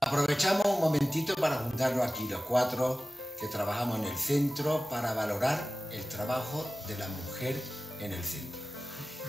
Aprovechamos un momentito para juntarnos aquí los cuatro que trabajamos en el centro para valorar el trabajo de la mujer en el centro.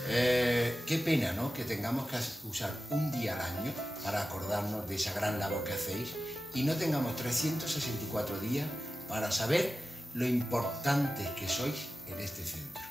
Eh, qué pena, ¿no? Que tengamos que usar un día al año para acordarnos de esa gran labor que hacéis y no tengamos 364 días para saber lo importantes que sois en este centro.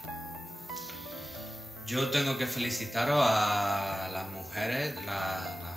Yo tengo que felicitaros a las mujeres, las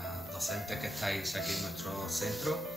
docentes que estáis aquí en nuestro centro,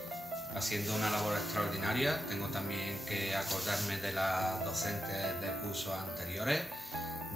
haciendo una labor extraordinaria. Tengo también que acordarme de las docentes de cursos anteriores,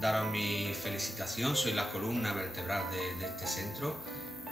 daros mi felicitación, soy la columna vertebral de, este centro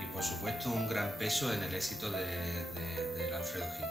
y por supuesto un gran peso en el éxito del Alfredo Gil.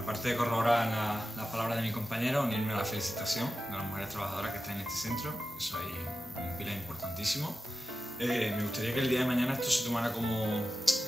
Aparte de corroborar las palabras de mi compañero, unirme a la felicitación de las mujeres trabajadoras que están en este centro, eso hay un pilar importantísimo. Eh, me gustaría que el día de mañana esto se tomara como,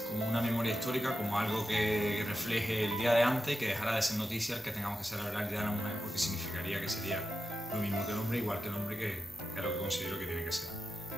como, una memoria histórica, como algo que refleje el día de antes y que dejara de ser noticia el que tengamos que celebrar el Día de la Mujer, porque significaría que sería lo mismo que el hombre, igual que el hombre, que, es lo que considero que tiene que ser,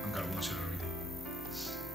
aunque algunos se lo olviden.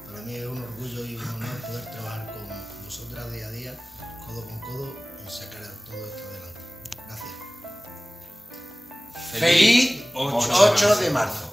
Para mí es un orgullo y un honor poder trabajar con vosotras día a día, codo con codo, y sacar todo esto adelante. Gracias. Feliz 8 de marzo.